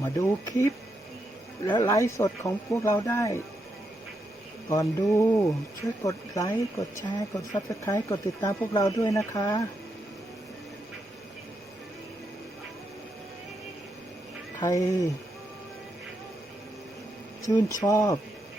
มาดูคลิป และไลฟ์สดของพวกเราได้ ก่อนดูช่วยกดไลค์กดแชร์ กดซับสไคร b ์กดติดตามพวกเราด้วยนะคะ ใคร ชื่นชอบ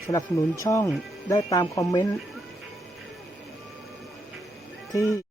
สนับสนุนช่องได้ตามคอมเมนต์ที่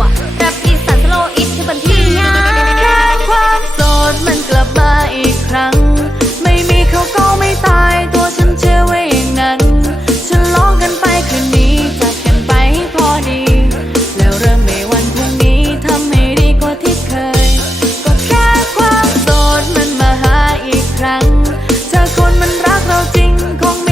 boa.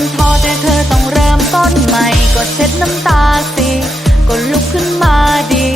มันพอแต่เธอต้องเริ่มต้นใหม่กดเช็ดน้ำตาสิกดลุกขึ้นมาดี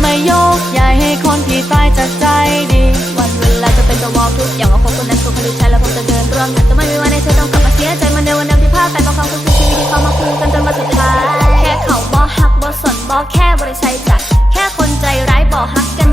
ไม่โยกย้ายให้คนที่ตายจากใจดี วันเวลาจะเป็นตัวบอกทุกอย่างว่าคบคนนั้นคนคนที่ใช่แล้วพบจะเดินร่วมกันแต่ไม่มีวันในเธอต้องกลับมาเสียใจมันในวันเดิมที่พลาดไปเพราะความคุ้นชีวิตที่เขามาคู่กันจนมาสุดท้าย แค่เขาบ่หักบอกสนบอกแค่บริชัยจัดแค่คนใจร้ายบ่หักกัน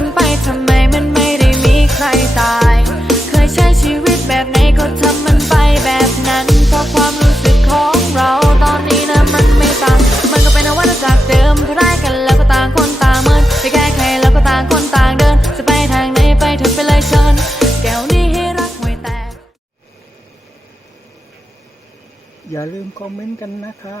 อย่าลืมคอมเมนต์กันนะคะ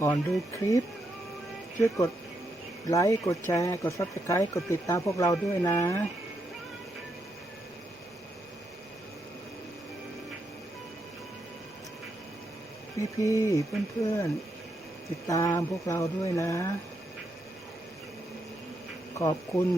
ก่อนดูคลิป ช่วยกดไลค์ กดแชร์ กด Subscribe กดติดตามพวกเราด้วยนะ พี่ๆ เพื่อนๆ ติดตามพวกเราด้วยนะ ขอบคุณ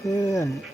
เพื่อนๆ